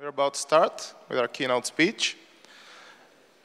We're about to start with our keynote speech.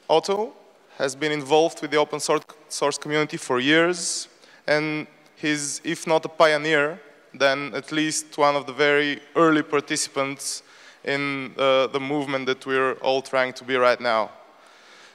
Otto has been involved with the open source community for years, and he's, if not a pioneer, then at least one of the very early participants in uh, the movement that we're all trying to be right now.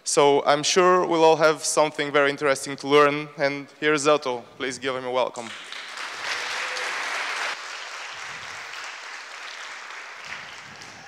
So I'm sure we'll all have something very interesting to learn, and here's Otto. Please give him a welcome.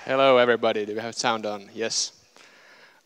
Hello, everybody. Do we have sound on? Yes.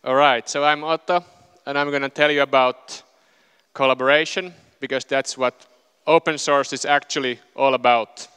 All right, so I'm Otto, and I'm going to tell you about collaboration, because that's what open source is actually all about.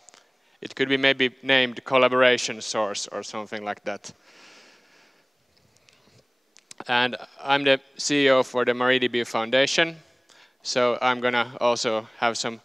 It could be maybe named collaboration source or something like that. And I'm the CEO for the MariaDB Foundation, so I'm going to also have some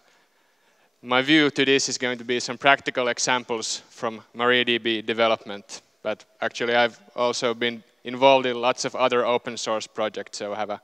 my view to this is going to be some practical examples from MariaDB development. But actually, I've also been involved in lots of other open source projects, so I have a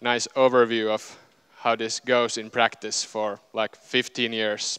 nice overview of how this goes in practice for like 15 years.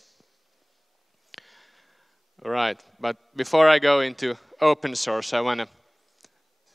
All right, but before I go into open source, I want to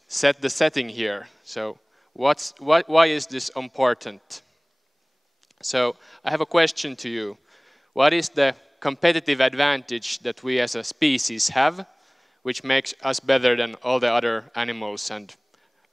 set the setting here. So what's, what, why is this important? So I have a question to you. What is the competitive advantage that we as a species have which makes us better than all the other animals and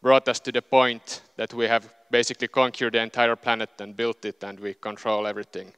brought us to the point that we have basically conquered the entire planet and built it and we control everything.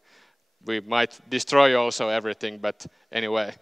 We might destroy also everything, but anyway.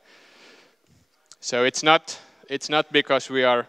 So it's not, it's not because we are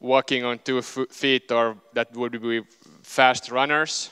walking on two feet or that would be fast runners.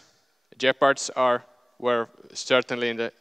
Gepards are, were certainly in the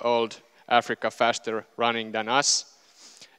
old Africa faster running than us.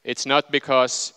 It's not because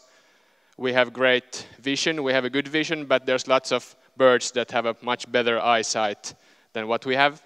we have great vision, we have a good vision, but there's lots of birds that have a much better eyesight than what we have.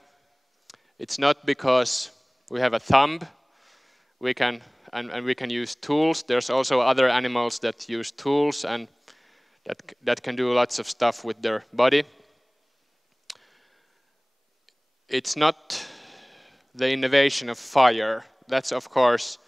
It's not because we have a thumb, we can, and, and we can use tools. There's also other animals that use tools and that, that can do lots of stuff with their body. It's not the innovation of fire. That's, of course,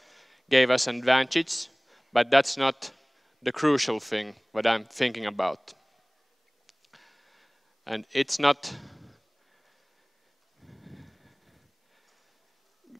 gave us an advantage. But that's not the crucial thing, what I'm thinking about. And it's not.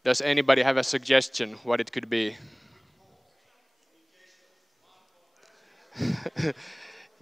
Does anybody have a suggestion what it could be?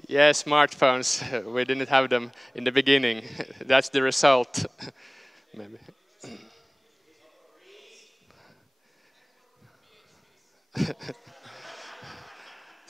yeah, smartphones. We didn't have them in the beginning. That's the result. Maybe.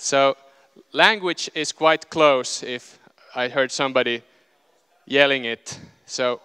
So language is quite close if I heard somebody yelling it. So,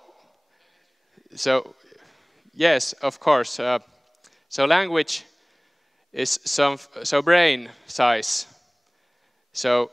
so yes, of course. Uh, so language is some, so brain size. So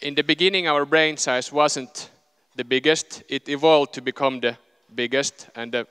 in the beginning, our brain size wasn't the biggest. It evolved to become the biggest, and the,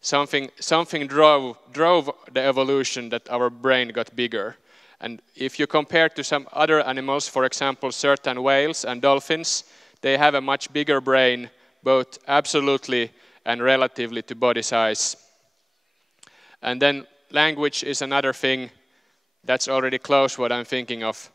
something, something drove, drove the evolution that our brain got bigger. And if you compare to some other animals, for example, certain whales and dolphins, they have a much bigger brain, both absolutely and relatively to body size. And then language is another thing that's already close what I'm thinking of.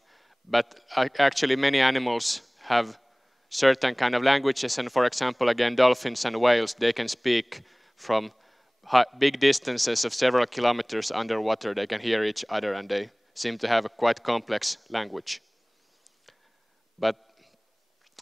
But actually many animals have certain kind of languages and for example again dolphins and whales they can speak from big distances of several kilometers underwater they can hear each other and they seem to have a quite complex language. But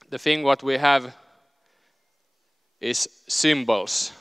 the thing what we have is symbols.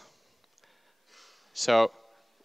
So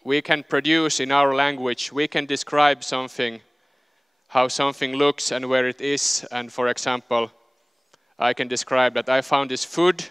we can produce in our language, we can describe something, how something looks and where it is. And for example, I can describe that I found this food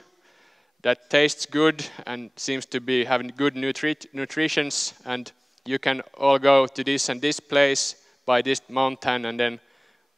that tastes good and seems to be having good nutri nutritions and you can all go to this and this place by this mountain and then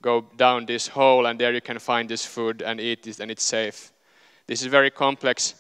go down this hole and there you can find this food and eat it and it's safe. This is very complex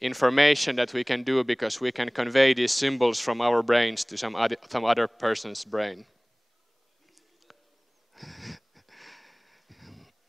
information that we can do because we can convey these symbols from our brains to some other, some other person's brain.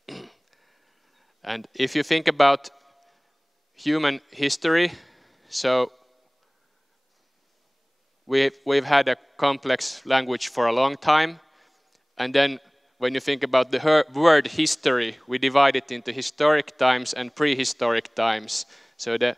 and if you think about human history, so we've, we've had a complex language for a long time, And then when you think about the word history, we divide it into historic times and prehistoric times. So the,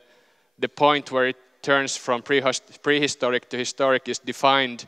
the point where it turns from prehistoric to historic is defined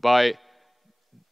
by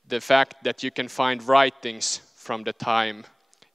the fact that you can find writings from the time.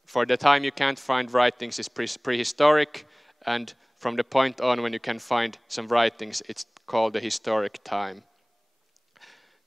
For the time you can't find writings is prehistoric, and from the point on when you can find some writings, it's called the historic time.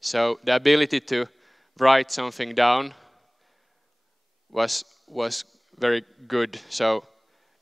So the ability to write something down was, was very good. So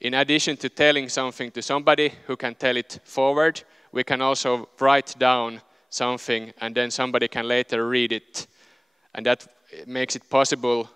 in addition to telling something to somebody who can tell it forward, we can also write down something and then somebody can later read it. And that makes it possible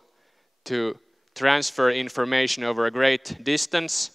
to transfer information over a great distance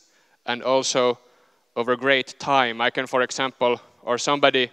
and also over a great time. I can, for example, or somebody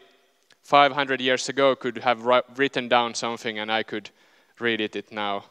500 years ago could have written down something and I could read it, it now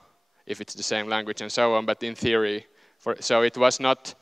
if it's the same language and so on, but in theory. For, so it was not,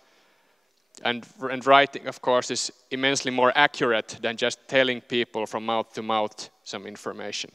and, and writing, of course, is immensely more accurate than just telling people from mouth to mouth some information.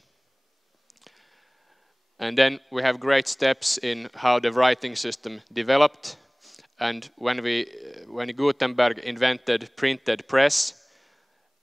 And then we have great steps in how the writing system developed. And when, we, when Gutenberg invented printed press,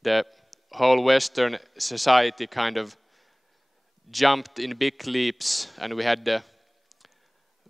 the whole Western society kind of jumped in big leaps, and we had the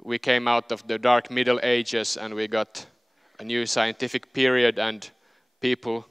we came out of the dark Middle Ages and we got a new scientific period, and people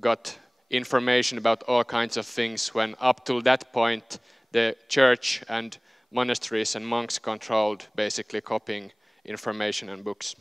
got information about all kinds of things. When up till that point, the church and monasteries and monks controlled basically copying information and books.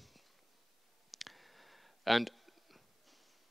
And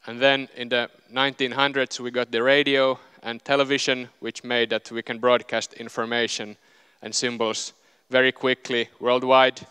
and then in the 1900s, we got the radio and television, which made that we can broadcast information and symbols very quickly worldwide.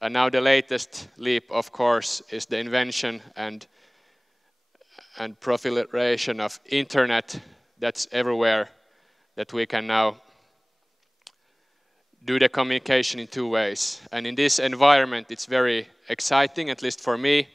And now the latest leap, of course, is the invention and, and proliferation of internet that's everywhere, that we can now do the communication in two ways. And in this environment, it's very exciting, at least for me,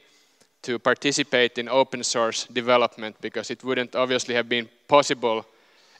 to participate in open source development because it wouldn't obviously have been possible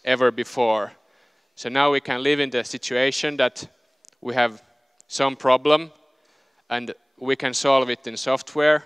ever before. So now we can live in the situation that we have some problem and we can solve it in software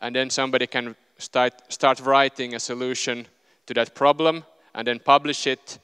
and then somebody can start, start writing a solution to that problem and then publish it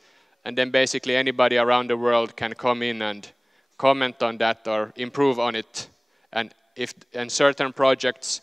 and then basically anybody around the world can come in and comment on that or improve on it and if and certain projects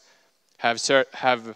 have have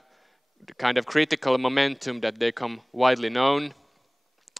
kind of critical momentum that they come widely known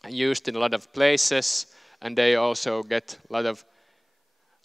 and used in a lot of places and they also get a lot of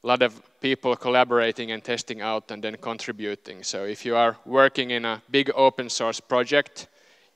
lot of people collaborating and testing out and then contributing. So if you are working in a big open source project,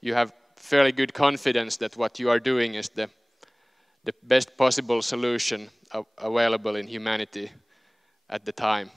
you have fairly good confidence that what you are doing is the, the best possible solution available in humanity at the time.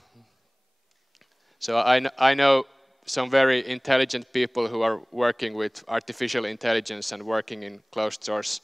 So I, I know some very intelligent people who are working with artificial intelligence and working in closed source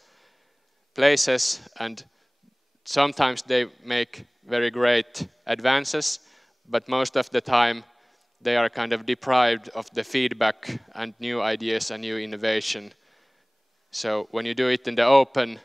places and sometimes they make very great advances, but most of the time they are kind of deprived of the feedback and new ideas and new innovation. So when you do it in the open,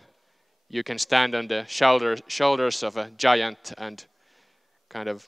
you can stand on the shoulder, shoulders of a giant and kind of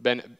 ben,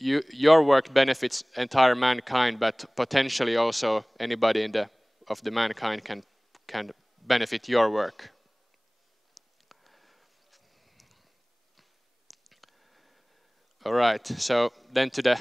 you, your work benefits entire mankind, but potentially also anybody in the, of the mankind can, can benefit your work. All right, so then to the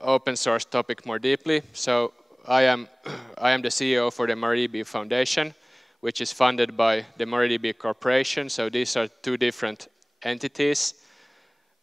open source topic more deeply. So I am, I am the CEO for the MariaDB Foundation, which is funded by the MariaDB Corporation. So these are two different entities.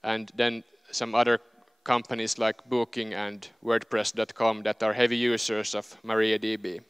And then some other companies like Booking and WordPress.com that are heavy users of MariaDB.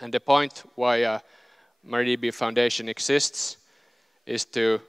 And the point why uh, MariaDB Foundation exists is to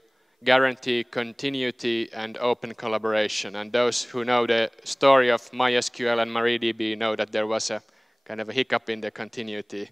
guarantee continuity and open collaboration. And those who know the story of MySQL and MariaDB know that there was a kind of a hiccup in the continuity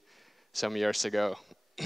some years ago.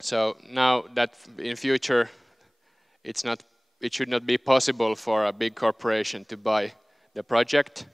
so now that in future it's not, it should not be possible for a big corporation to buy the project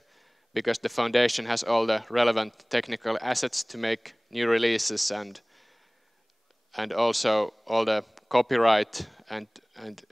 because the foundation has all the relevant technical assets to make new releases and and also all the copyright and, and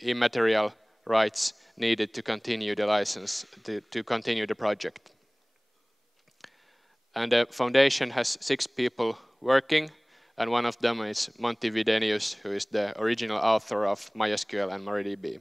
immaterial rights needed to continue the license, to, to continue the project. And the foundation has six people working, and one of them is Monty Widenius, who is the original author of MySQL and MariaDB.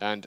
And,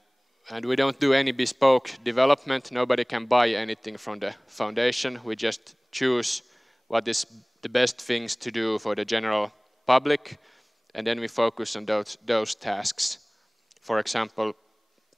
and we don't do any bespoke development. Nobody can buy anything from the foundation. We just choose what is the best things to do for the general public, and then we focus on those, those tasks. For example,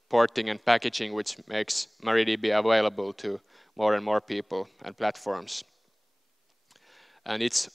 porting and packaging, which makes MariaDB available to more and more people and platforms. And it's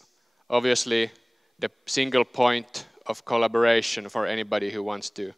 obviously the single point of collaboration for anybody who wants to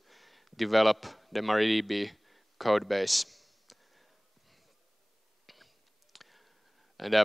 develop the MariaDB code base. And uh,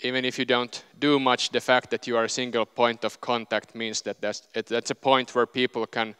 even if you don't do much, the fact that you are a single point of contact means that that's, it, that's a point where people can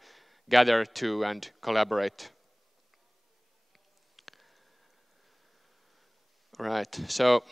gather to and collaborate. Right, so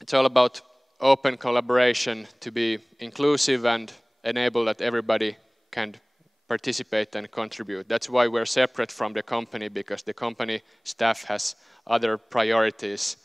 it's all about open collaboration to be inclusive and enable that everybody can participate and contribute. That's why we're separate from the company because the company staff has other priorities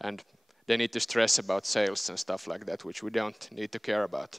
and they need to stress about sales and stuff like that, which we don't need to care about.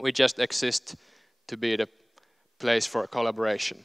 We just exist to be the place for collaboration.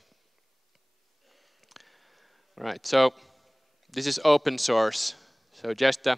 Right, so this is open source. So just a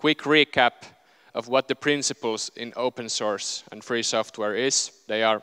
quick recap of what the principles in open source and free software is. They are,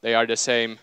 they are the same.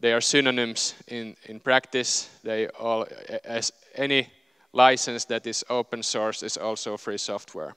They are synonyms in, in practice. They all, as any license that is open source is also free software.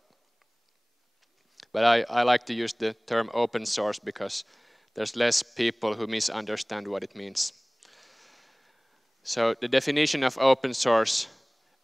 But I, I like to use the term open source because there's less people who misunderstand what it means. So the definition of open source,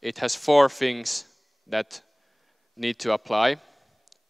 it has four things that need to apply.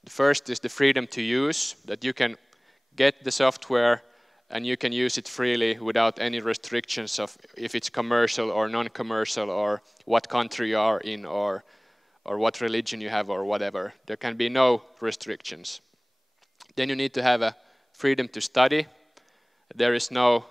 The first is the freedom to use, that you can get the software and you can use it freely without any restrictions of if it's commercial or non-commercial or what country you are in or or what religion you have or whatever. There can be no restrictions. Then you need to have a freedom to study. There is no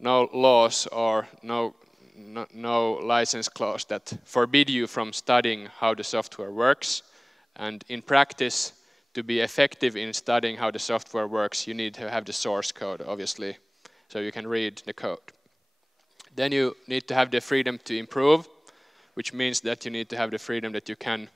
no laws or no, no, license clause that forbid you from studying how the software works. And in practice, to be effective in studying how the software works, you need to have the source code, obviously, so you can read the code. Then you need to have the freedom to improve, which means that you need to have the freedom that you can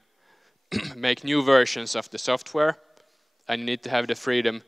make new versions of the software, and you need to have the freedom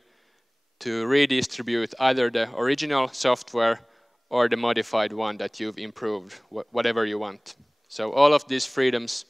to redistribute either the original software or the modified one that you've improved, whatever you want. So all of these freedoms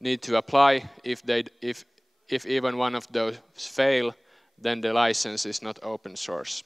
need to apply if, they, if if even one of those fail, then the license is not open source.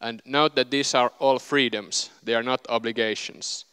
And note that these are all freedoms, they are not obligations.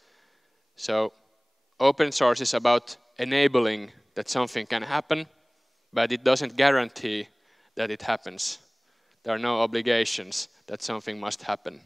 So open source is about enabling that something can happen, but it doesn't guarantee that it happens. There are no obligations that something must happen.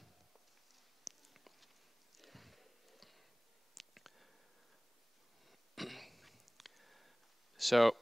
So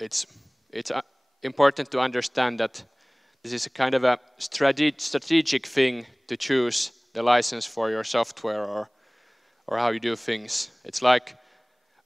it's, it's uh, important to understand that this is a kind of a strategic thing to choose the license for your software or, or how you do things. It's like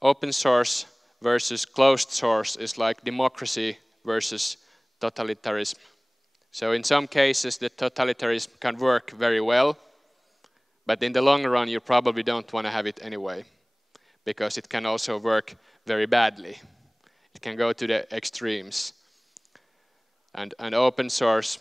open source versus closed source is like democracy versus totalitarianism. So in some cases, the totalitarianism can work very well, but in the long run, you probably don't want to have it anyway, because it can also work very badly. It can go to the extremes. And, and open source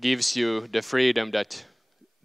gives you the freedom that,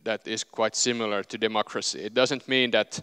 that is quite similar to democracy. It doesn't mean that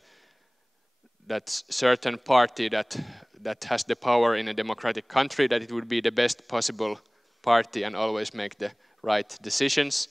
that certain party that, that has the power in a democratic country, that it would be the best possible party and always make the right decisions.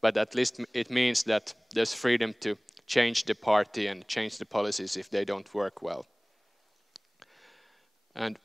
But at least it means that there's freedom to change the party and change the policies if they don't work well. And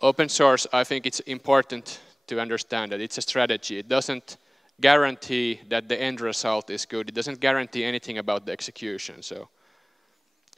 open source, I think it's important to understand that it's a strategy. It doesn't guarantee that the end result is good. It doesn't guarantee anything about the execution. So,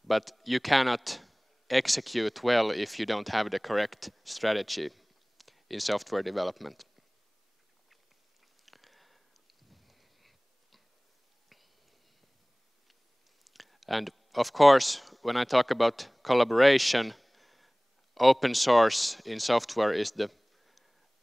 but you cannot execute well if you don't have the correct strategy in software development. And of course, when I talk about collaboration, open source in software is the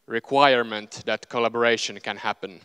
requirement that collaboration can happen.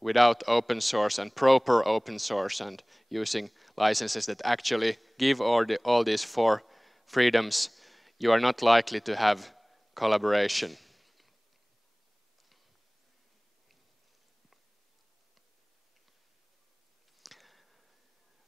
Without open source and proper open source and using licenses that actually give all, the, all these four freedoms, you are not likely to have collaboration.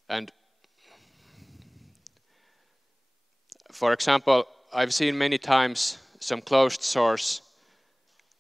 And for example, I've seen many times some closed source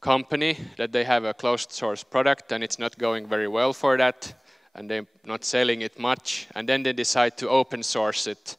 company that they have a closed source product and it's not going very well for that and they're not selling it much and then they decide to open source it.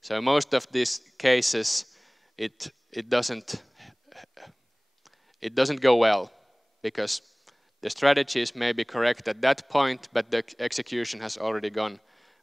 So most of these cases it it doesn't it doesn't go well because the strategy is maybe correct at that point but the execution has already gone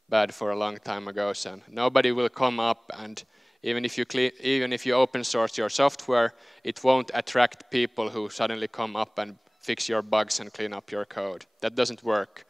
bad for a long time ago so nobody will come up and even if you even if you open source your software, it won't attract people who suddenly come up and fix your bugs and clean up your code. That doesn't work.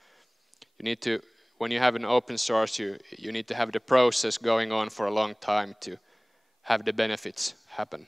You need to when you have an open source, you you need to have the process going on for a long time to have the benefits happen.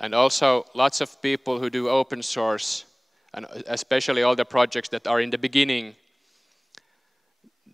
And also, lots of people who do open source and especially all the projects that are in the beginning,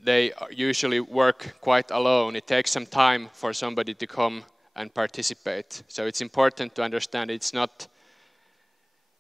they usually work quite alone. It takes some time for somebody to come and participate. So it's important to understand it's not,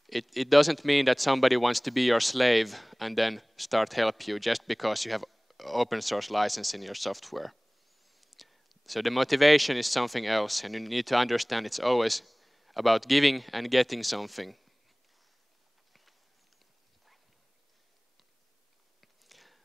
it, it doesn't mean that somebody wants to be your slave and then start help you just because you have open source license in your software. So the motivation is something else and you need to understand it's always about giving and getting something.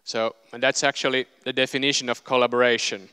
So and that's actually the definition of collaboration,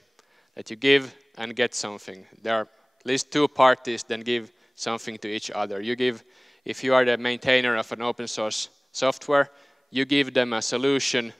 that you give and get something. There are at least two parties that give something to each other. You give, if you are the maintainer of an open source software, you give them a solution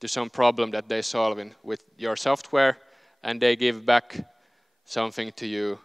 to some problem that they're solving with your software, and they give back something to you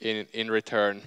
in, in return.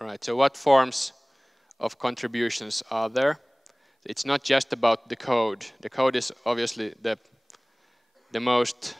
All right, so what forms of contributions are there? It's not just about the code. The code is obviously the, the most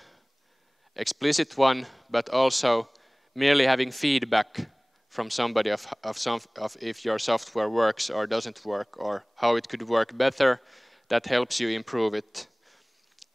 explicit one, but also merely having feedback from somebody of, of, some, of if your software works or doesn't work or how it could work better, that helps you improve it.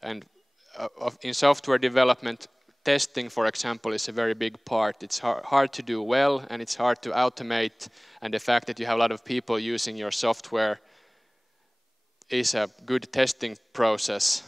And uh, in software development, testing, for example, is a very big part. It's hard to do well and it's hard to automate. And the fact that you have a lot of people using your software is a good testing process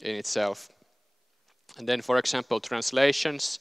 in itself. And then, for example, translations.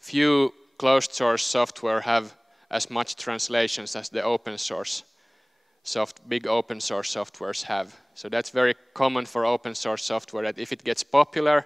Few closed source software have as much translations as the open source soft, big open source softwares have. So that's very common for open source software that if it gets popular,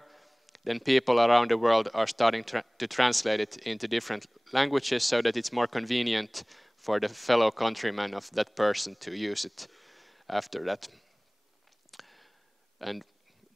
then people around the world are starting tra to translate it into different languages so that it's more convenient for the fellow countrymen of that person to use it after that. And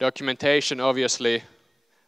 documentation, obviously,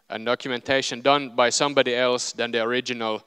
and documentation done by somebody else than the original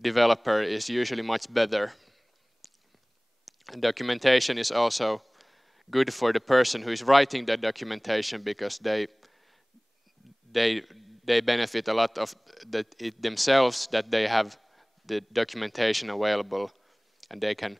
developer is usually much better. And documentation is also good for the person who is writing that documentation because they they they benefit a lot of it themselves that they have the documentation available and they can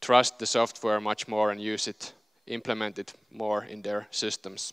trust the software much more and use it, implement it more in their systems.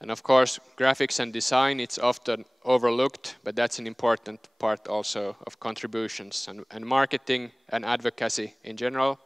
And of course, graphics and design, it's often overlooked, but that's an important part also of contributions and, and marketing and advocacy in general.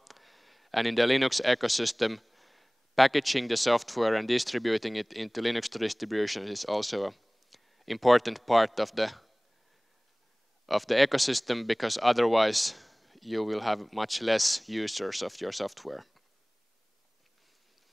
And in the Linux ecosystem, packaging the software and distributing it into Linux distributions is also an important part of the of the ecosystem because otherwise you will have much less users of your software.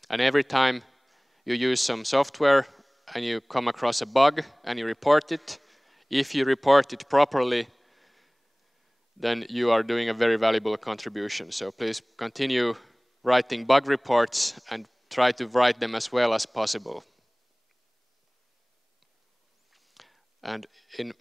And every time you use some software and you come across a bug and you report it. If you report it properly, then you are doing a very valuable contribution. So please continue writing bug reports and try to write them as well as possible. And in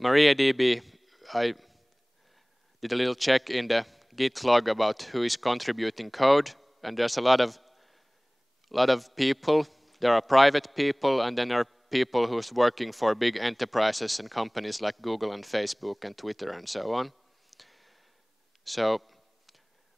MariaDB, I did a little check in the Git log about who is contributing code, and there's a lot of lot of people. There are private people, and then there are people who's working for big enterprises and companies like Google and Facebook and Twitter and so on. So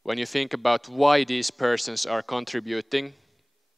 when you think about why these persons are contributing,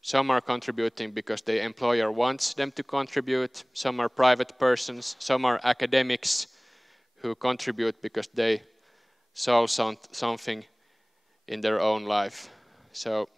some are contributing because the employer wants them to contribute, some are private persons, some are academics who contribute because they solve some, something in their own life. So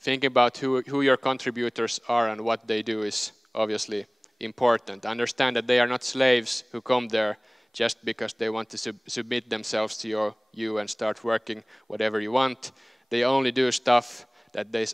think about who, who your contributors are and what they do is obviously important. Understand that they are not slaves who come there just because they want to sub submit themselves to your, you and start working whatever you want. They only do stuff that they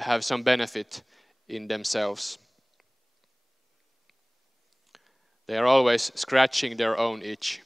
have some benefit in themselves. They are always scratching their own itch.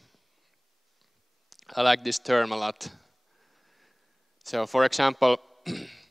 I like this term a lot. So, for example,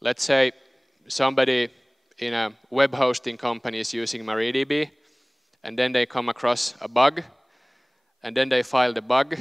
let's say somebody in a web hosting company is using MariaDB, and then they come across a bug, and then they file the bug,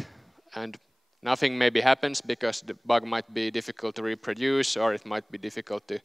and Nothing maybe happens because the bug might be difficult to reproduce or it might be difficult to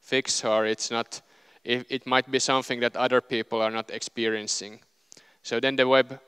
fix or it's not, it, it might be something that other people are not experiencing. So then the web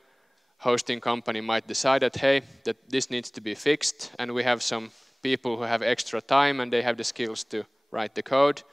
hosting company might decide that, hey, that this needs to be fixed and we have some people who have extra time and they have the skills to write the code.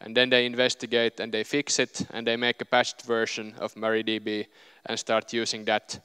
And then they investigate and they fix it and they make a patched version of MariaDB and start using that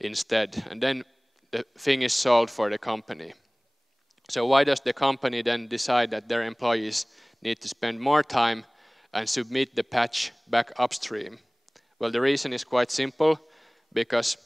instead. And then the thing is solved for the company. So why does the company then decide that their employees need to spend more time and submit the patch back upstream? Well, the reason is quite simple, because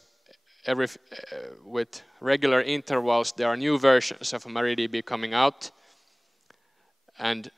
every, uh, with regular intervals, there are new versions of MariaDB coming out. And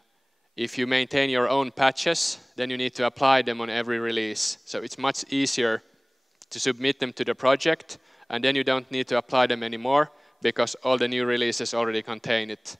if you maintain your own patches, then you need to apply them on every release. So it's much easier to submit them to the project and then you don't need to apply them anymore because all the new releases already contain it.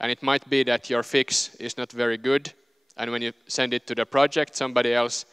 And it might be that your fix is not very good, and when you send it to the project, somebody else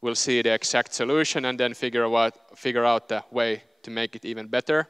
will see the exact solution and then figure out, figure out the way to make it even better.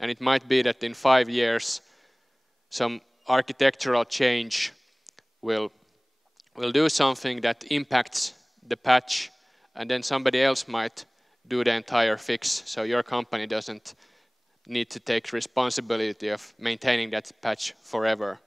And it might be that in five years, some architectural change will, will do something that impacts the patch, and then somebody else might do the entire fix so your company doesn't need to take responsibility of maintaining that patch forever.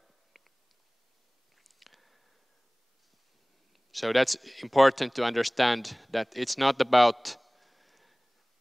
So that's important to understand that it's not about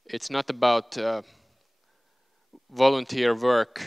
it's not about uh, volunteer work.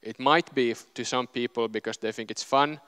It might be to some people because they think it's fun,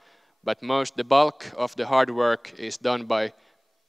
but most the bulk of the hard work is done by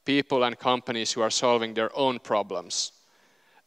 people and companies who are solving their own problems.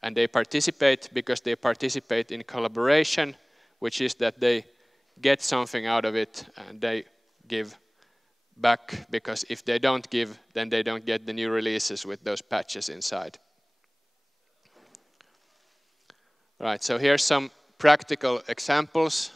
And they participate because they participate in collaboration, which is that they get something out of it and they give back because if they don't give, then they don't get the new releases with those patches inside. Right, so here's some practical examples.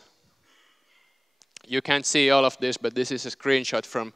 You can't see all of this, but this is a screenshot from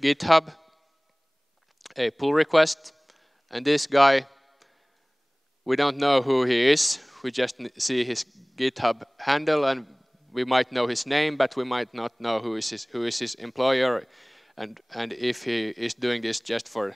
GitHub, a pull request. And this guy we don't know who he is. We just see his GitHub handle and we might know his name, but we might not know who is his, who is his employer and, and if he is doing this just for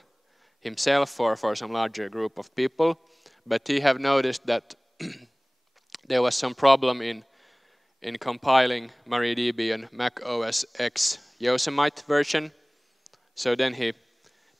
himself or for some larger group of people. But he have noticed that there was some problem in, in compiling MariaDB and Mac OS X Yosemite version. So then he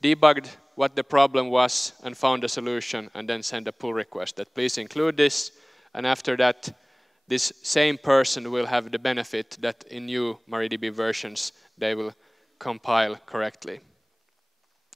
debugged what the problem was and found a solution and then sent a pull request that please include this and after that this same person will have the benefit that in new MariaDB versions they will compile correctly.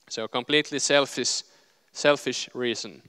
So completely selfish, selfish reason.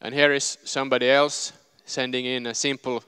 And here is somebody else sending in a simple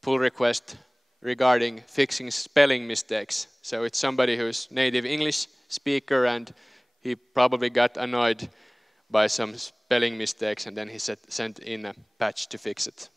pull request regarding fixing spelling mistakes. So it's somebody who's native English speaker and he probably got annoyed by some spelling mistakes and then he set, sent in a patch to fix it.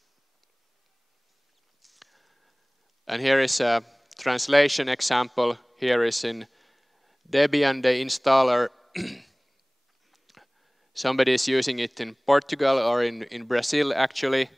And here is a translation example. Here is in Debian, the installer. Somebody is using it in Portugal or in, in Brazil, actually.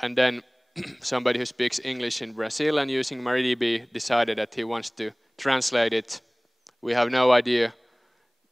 And then somebody who speaks English in Brazil and using MariaDB decided that he wants to translate it. We have no idea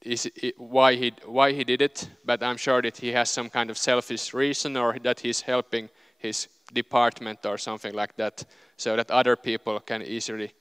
it, why, he, why he did it, but I'm sure that he has some kind of selfish reason or that he's helping his department or something like that so that other people can easily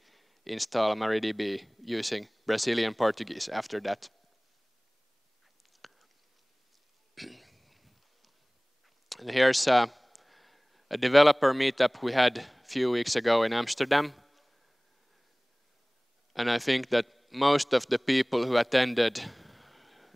install MariaDB using Brazilian Portuguese after that. and here's a, a developer meetup we had a few weeks ago in Amsterdam. And I think that most of the people who attended,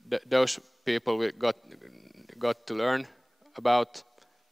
th those people we got, got to learn about.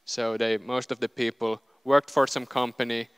So they, most of the people worked for some company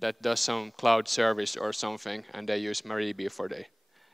that does some cloud service or something, and they use MariaDB for the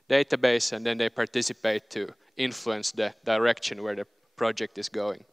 database, and then they participate to influence the direction where the project is going.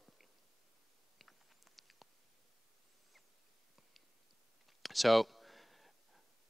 So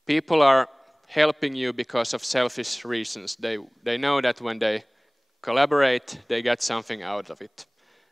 people are helping you because of selfish reasons. They, they know that when they collaborate, they get something out of it.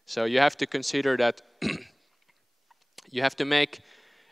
So you have to consider that you have to make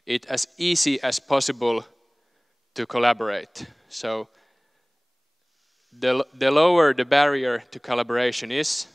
it as easy as possible to collaborate. So the, the lower the barrier to collaboration is,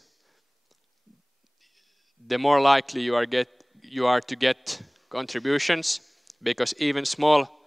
the more likely you are, get, you are to get contributions, because even small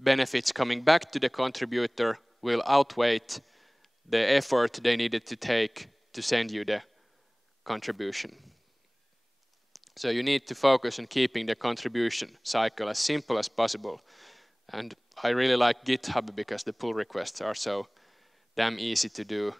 benefits coming back to the contributor will outweigh the effort they needed to take to send you the contribution. So you need to focus on keeping the contribution cycle as simple as possible. And I really like GitHub because the pull requests are so damn easy to do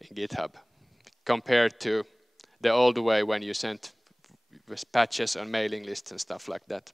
in GitHub compared to the old way when you sent patches on mailing lists and stuff like that.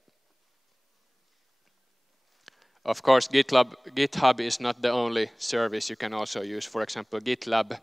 Of course, GitLab, GitHub is not the only service you can also use. For example, GitLab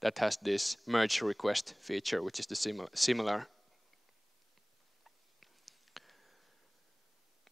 that has this merge request feature, which is the similar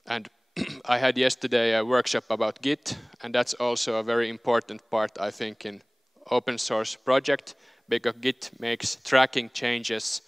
And I had yesterday a workshop about Git, and that's also a very important part, I think, in open source project, because Git makes tracking changes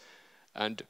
and,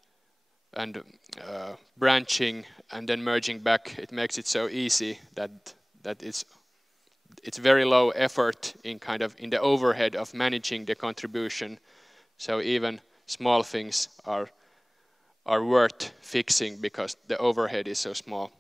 and uh, branching and then merging back. It makes it so easy that, that it's, it's very low effort in kind of in the overhead of managing the contribution. So even small things are, are worth fixing because the overhead is so small.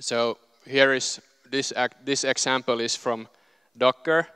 so here is this, this example is from Docker,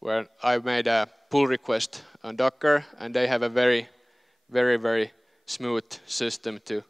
where I made a pull request on Docker, and they have a very, very, very smooth system to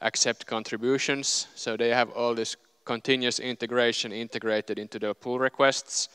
accept contributions. So they have all this continuous integration integrated into the pull requests,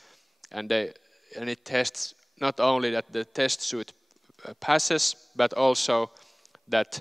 and they and it tests not only that the test suite uh, passes, but also that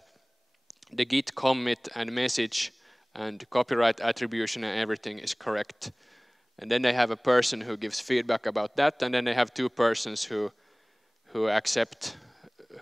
the git commit and message and copyright attribution and everything is correct. And then they have a person who gives feedback about that, and then they have two persons who, who accept,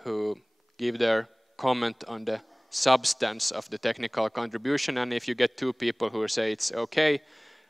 who give their comment on the substance of the technical contribution. And if you get two people who say it's okay,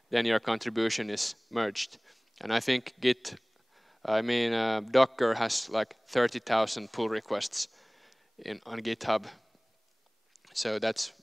then your contribution is merged. And I think Git, I mean, uh, Docker has like 30,000 pull requests in, on GitHub so that's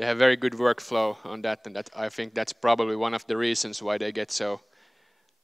they have very good workflow on that, and that I think that's probably one of the reasons why they get so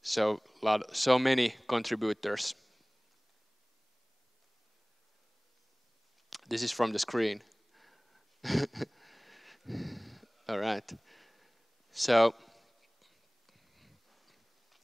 so lot, so many contributors. This is from the screen. All right. So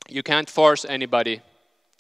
you can't force anybody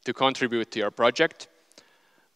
to contribute to your project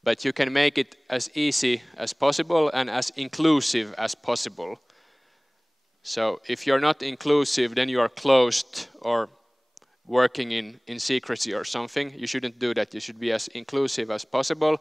but you can make it as easy as possible and as inclusive as possible. So if you're not inclusive, then you are closed or working in, in secrecy or something. You shouldn't do that. You should be as inclusive as possible.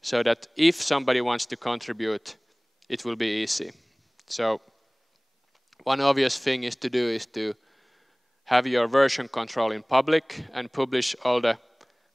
so that if somebody wants to contribute, it will be easy. So one obvious thing is to do is to have your version control in public and publish all the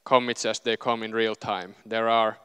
commits as they come in real time. There are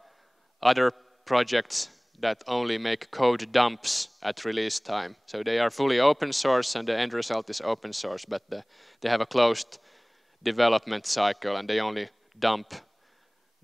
other projects that only make code dumps at release time. So they are fully open source and the end result is open source, but the, they have a closed development cycle and they only dump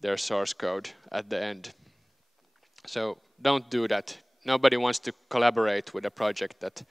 their source code at the end. So don't do that. Nobody wants to collaborate with a project that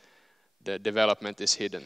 the development is hidden.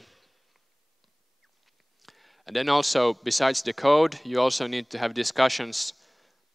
And then also, besides the code, you also need to have discussions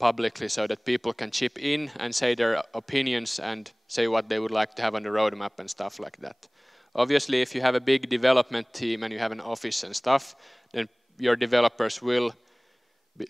publicly so that people can chip in and say their opinions and say what they would like to have on the roadmap and stuff like that. Obviously, if you have a big development team and you have an office and stuff, then your developers will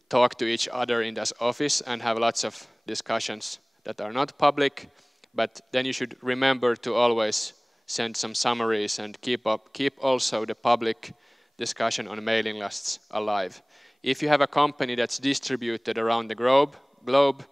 talk to each other in this office and have lots of discussions that are not public, but then you should remember to always send some summaries and keep up keep also the public discussion on mailing lists alive. If you have a company that's distributed around the globe, globe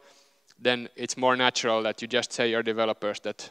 then it's more natural that you just say your developers that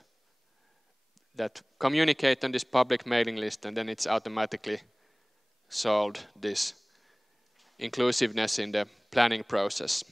that communicate on this public mailing list and then it's automatically solved this inclusiveness in the planning process.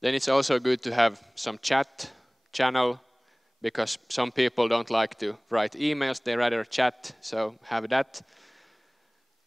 Then it's also good to have some chat channel because some people don't like to write emails, they rather chat, so have that.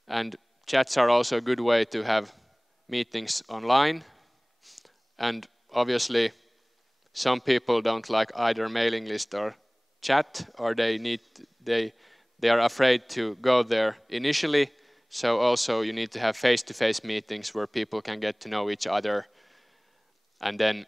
And chats are also a good way to have meetings online. And obviously, some people don't like either mailing list or chat, or they need they they are afraid to go there initially. So also you need to have face-to-face -face meetings where people can get to know each other and then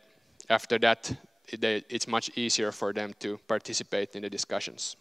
after that, it's much easier for them to participate in the discussions.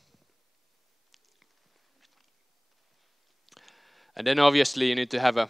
And then obviously you need to have a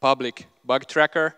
public bug tracker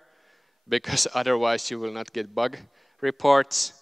because otherwise you will not get bug reports.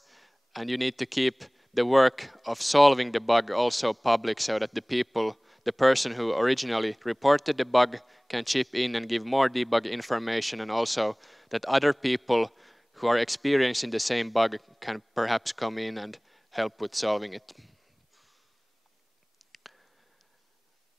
And you need to keep the work of solving the bug also public so that the people, the person who originally reported the bug can chip in and give more debug information and also that other people who are experiencing the same bug can perhaps come in and help with solving it.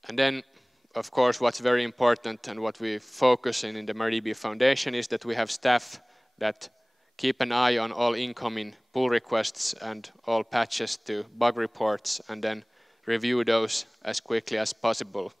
And then, of course, what's very important and what we focus in in the MariaDB Foundation is that we have staff that keep an eye on all incoming pull requests and all patches to bug reports and then review those as quickly as possible.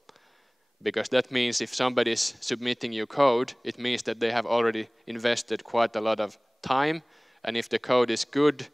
Because that means if somebody is submitting you code, it means that they have already invested quite a lot of time. And if the code is good,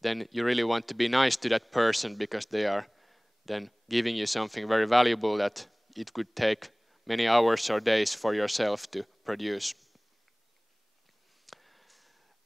then you really want to be nice to that person because they are then giving you something very valuable that it could take many hours or days for yourself to produce.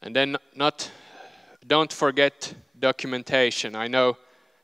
And then not don't forget documentation. I know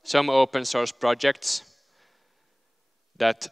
some open source projects that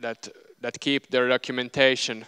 that that keep their documentation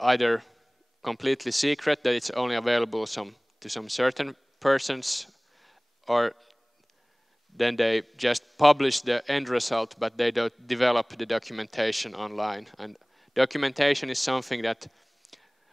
either completely secret, that it's only available some, to some certain persons, or then they just publish the end result, but they don't develop the documentation online. And documentation is something that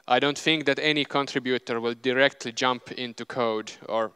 I don't think that any contributor will directly jump into code, or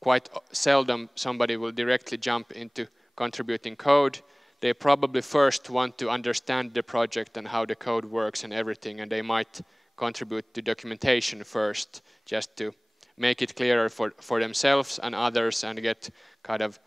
quite seldom somebody will directly jump into contributing code. They probably first want to understand the project and how the code works and everything, and they might contribute to documentation first, just to make it clearer for, for themselves and others and get kind of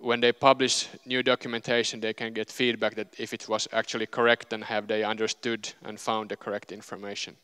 when they publish new documentation, they can get feedback that if it was actually correct and have they understood and found the correct information.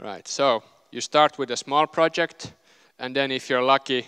Right, so you start with a small project, and then if you're lucky,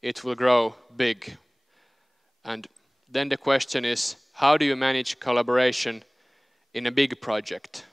it will grow big. And then the question is, how do you manage collaboration in a big project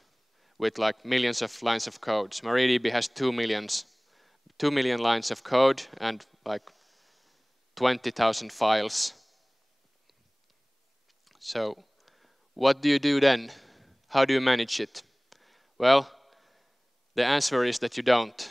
with like millions of lines of code? MariaDB has two millions, two million lines of code and like 20,000 files. So what do you do then? How do you manage it? Well, the answer is that you don't.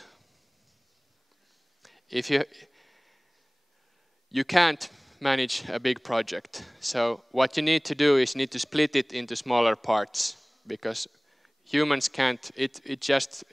If you, you can't manage a big project. So what you need to do is you need to split it into smaller parts. because humans can't, it, it just,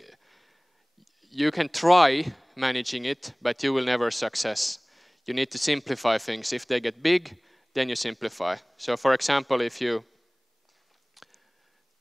you can try managing it, but you will never success. You need to simplify things. If they get big, then you simplify. So for example, if you,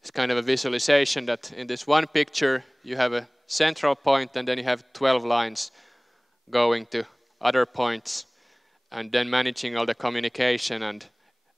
it's kind of a visualization that in this one picture, you have a central point and then you have 12 lines going to other points and then managing all the communication and,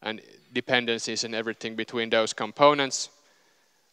and dependencies and everything between those components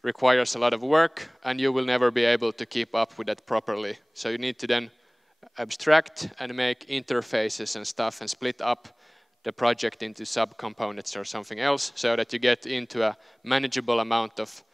requires a lot of work and you will never be able to keep up with that properly. So you need to then abstract and make interfaces and stuff and split up the project into subcomponents or something else so that you get into a manageable amount of,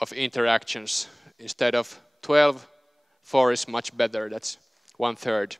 of interactions. Instead of 12, 4 is much better. That's one third.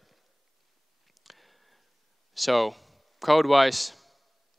So code-wise,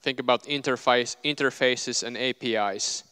think about interface, interfaces and APIs.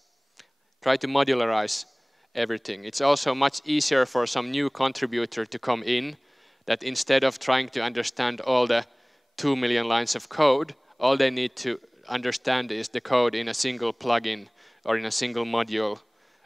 Try to modularize everything. It's also much easier for some new contributor to come in that instead of trying to understand all the 2 million lines of code, all they need to understand is the code in a single plugin or in a single module.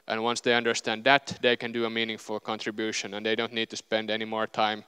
And once they understand that, they can do a meaningful contribution and they don't need to spend any more time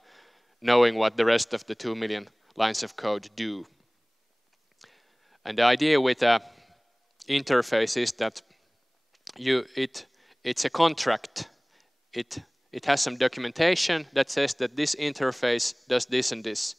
knowing what the rest of the 2 million lines of code do. And the idea with a interface is that you, it, it's a contract. It, it has some documentation that says that this interface does this and this.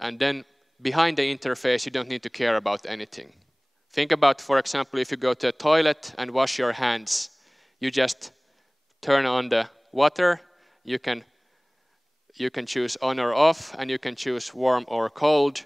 And then behind the interface, you don't need to care about anything. Think about, for example, if you go to a toilet and wash your hands, you just turn on the water, you can you can choose on or off, and you can choose warm or cold,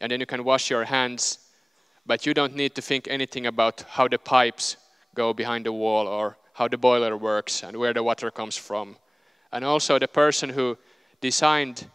and then you can wash your hands. But you don't need to think anything about how the pipes go behind the wall or how the boiler works and where the water comes from. And also, the person who designed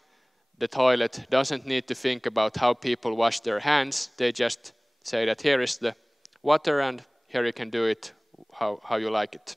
the toilet doesn't need to think about how people wash their hands. They just say that here is the water, and here you can do it how, how you like it.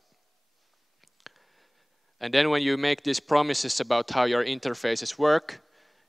And then when you make these promises about how your interfaces work,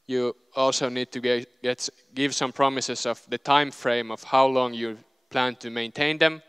you also need to get, get, give some promises of the time frame of how long you plan to maintain them.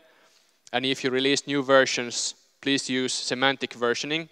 And if you release new versions, please use semantic versioning.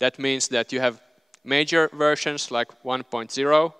That means that you have major versions like 1.0,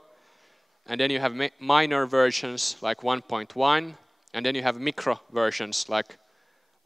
and then you have minor versions like 1.1, and then you have micro versions like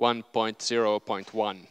1.0.1.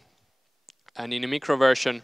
And in a micro version,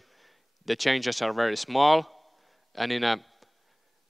the changes are very small, and in a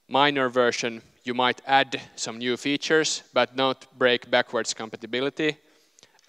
minor version, you might add some new features, but not break backwards compatibility.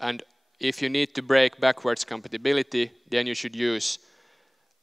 And if you need to break backwards compatibility, then you should use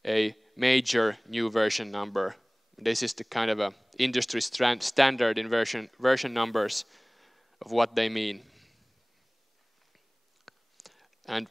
a major new version number. This is the kind of a industry standard in version, version numbers of what they mean. And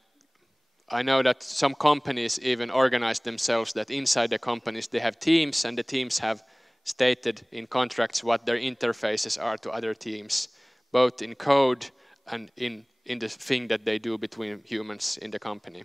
I know that some companies even organize themselves that inside the companies they have teams and the teams have stated in contracts what their interfaces are to other teams, both in code and in, in the thing that they do between humans in the company.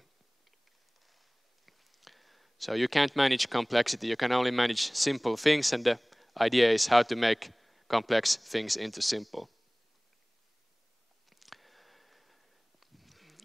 So you can't manage complexity, you can only manage simple things and the idea is how to make complex things into simple.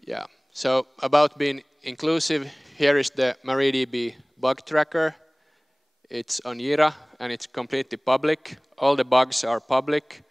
Yeah. So about being inclusive, here is the MariaDB bug tracker. It's on Jira and it's completely public. All the bugs are public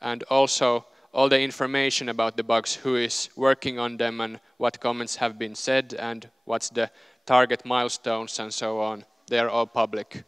and also all the information about the bugs, who is working on them and what comments have been said and what's the target milestones and so on. They are all public.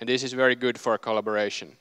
And this is very good for collaboration.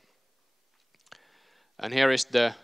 And here is the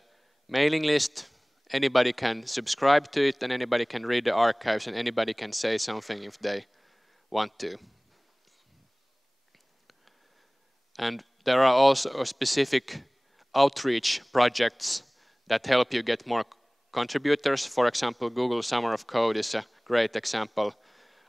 mailing list anybody can subscribe to it and anybody can read the archives and anybody can say something if they want to. And there are also specific outreach projects that help you get more contributors. For example, Google Summer of Code is a great example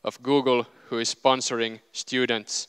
of Google who is sponsoring students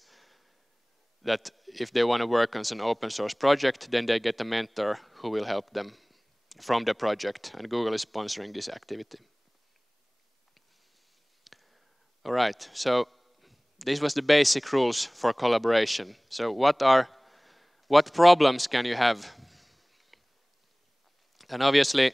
that if they want to work on an open source project, then they get a mentor who will help them from the project, and Google is sponsoring this activity. All right, so this was the basic rules for collaboration. So what are, what problems can you have? And obviously,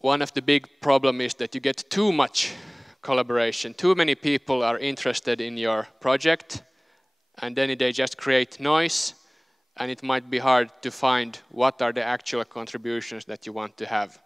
one of the big problem is that you get too much collaboration. Too many people are interested in your project, and then they just create noise, and it might be hard to find what are the actual contributions that you want to have.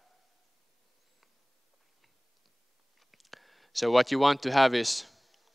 So what you want to have is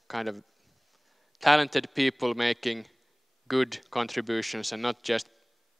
kind of talented people making good contributions and not just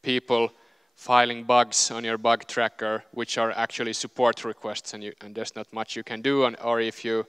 people filing bugs on your bug tracker, which are actually support requests, and, you, and there's not much you can do, on, or if you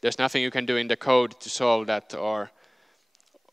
there's nothing you can do in the code to solve that, or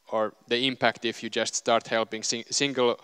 or the impact if you just start helping sing, single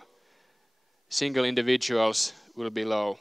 single individuals will be low.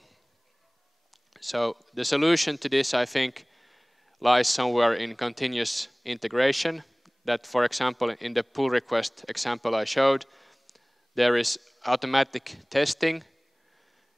So the solution to this, I think, lies somewhere in continuous integration. That, for example, in the pull request example I showed, there is automatic testing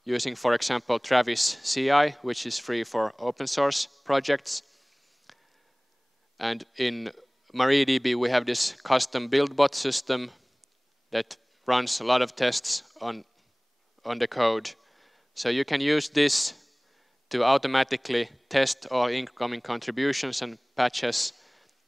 using, for example, Travis CI, which is free for open source projects. And in MariaDB, we have this custom build bot system that runs a lot of tests on, on the code. So you can use this to automatically test all incoming contributions and patches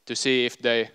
to see if they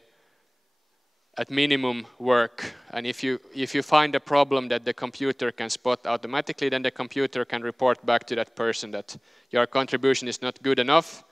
at minimum work. And if you, if you find a problem that the computer can spot automatically, then the computer can report back to that person that your contribution is not good enough.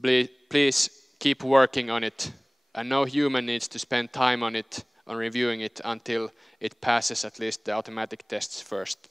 Please keep working on it. And no human needs to spend time on it, on reviewing it, until it passes at least the automatic tests first.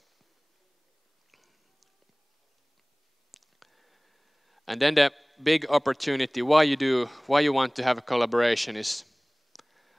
And then the big opportunity, why you do, why you want to have a collaboration is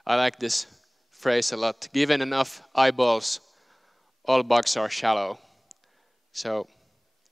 I like this phrase a lot. Given enough eyeballs, all bugs are shallow. So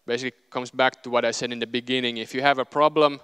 basically comes back to what I said in the beginning. If you have a problem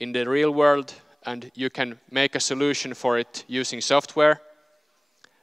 in the real world and you can make a solution for it using software,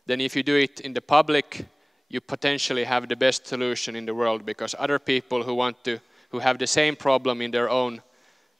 then if you do it in the public, you potentially have the best solution in the world because other people who want to, who have the same problem in their own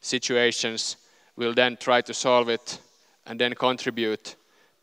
situations will then try to solve it and then contribute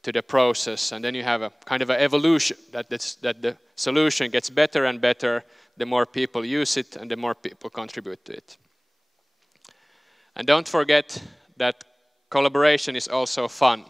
to the process. And then you have a kind of an evolution that, that the solution gets better and better the more people use it and the more people contribute to it. And don't forget that collaboration is also fun.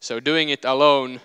So doing it alone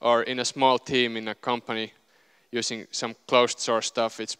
or in a small team in a company using some closed source stuff, it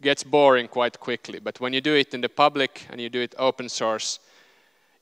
gets boring quite quickly. But when you do it in the public and you do it open source,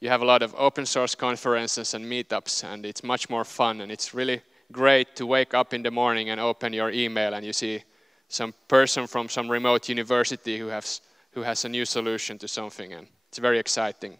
you have a lot of open source conferences and meetups, and it's much more fun. And it's really great to wake up in the morning and open your email, and you see some person from some remote university who has, who has a new solution to something, and it's very exciting.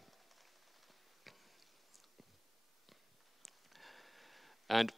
And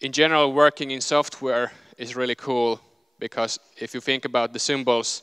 in general, working in software is really cool because if you think about the symbols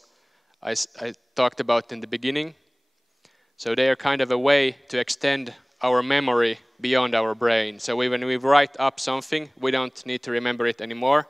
I, I talked about in the beginning, so they are kind of a way to extend our memory beyond our brain. So when we write up something, we don't need to remember it anymore.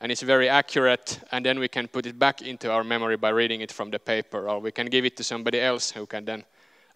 And it's very accurate, and then we can put it back into our memory by reading it from the paper, or we can give it to somebody else who can then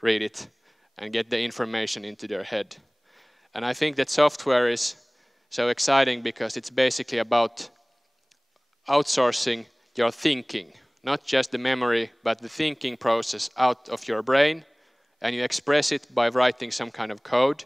read it and get the information into their head. And I think that software is so exciting because it's basically about outsourcing your thinking not just the memory, but the thinking process out of your brain, and you express it by writing some kind of code.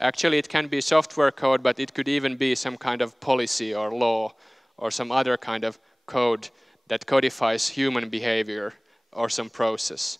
Actually, it can be software code, but it could even be some kind of policy or law or some other kind of code that codifies human behavior or some process.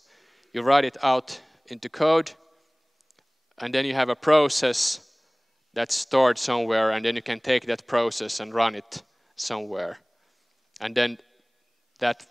You write it out into code, and then you have a process that's stored somewhere, and then you can take that process and run it somewhere. And then that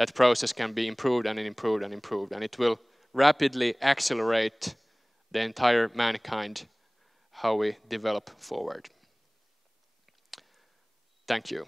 that process can be improved and improved and improved, and it will rapidly accelerate the entire mankind how we develop forward. Thank you.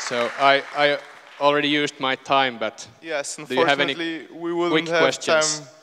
So I, I already used my time, but yes, do you have any we quick questions? Time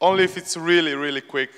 only if it's really, really quick.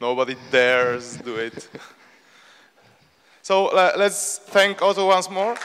Nobody dares do it. so uh, let's thank Otto once more.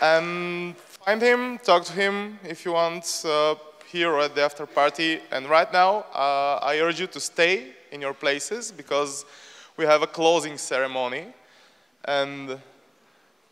and find him, talk to him if you want uh, here at the after party. And right now, uh, I urge you to stay in your places because we have a closing ceremony. And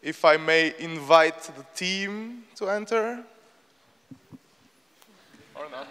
if I may invite the team to enter. Or not.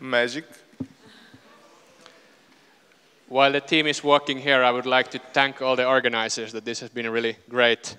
Magic. While the team is working here, I would like to thank all the organizers that this has been a really great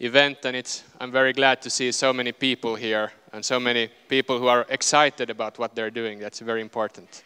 event and it's, I'm very glad to see so many people here and so many people who are excited about what they're doing. That's very important.